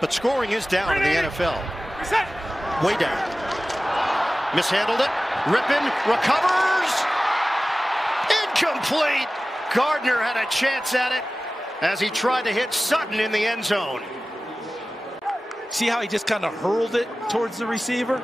But scoring is down in the NFL. Way down. Mishandled it. Rypien recovers. Incomplete. Gardner had a chance at it as he tried to hit Sutton in the end zone. See how he just kind of hurled it towards the receiver?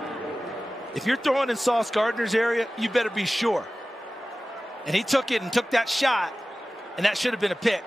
If you're throwing in Sauce Gardner's area, you better be sure. And he took it and took that shot, and that should have been a pick.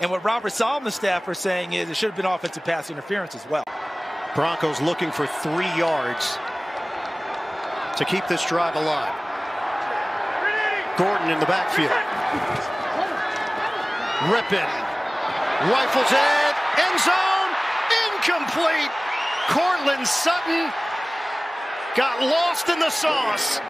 And what Robert Saleh's staff are saying is it should have been offensive pass interference as well. Broncos looking for three yards to keep this drive alive. Gordon in the backfield. Rypien. Rifles it. End zone. Incomplete. Courtland Sutton got lost in the sauce.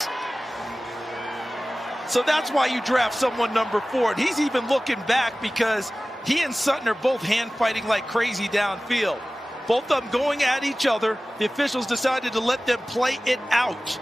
So that's why you draft someone number four. And he's even looking back because he and Sutton are both hand fighting like crazy downfield. Both of them going at each other. The officials decided to let them play it out.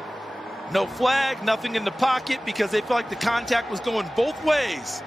No flag, nothing in the pocket because they felt like the contact was going both ways.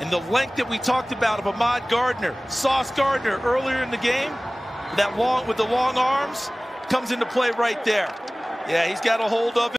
And the length that we talked about of Ahmad Gardner, Sauce Gardner earlier in the game, that long with the long arms, comes into play right there. Yeah, he's got a hold of it.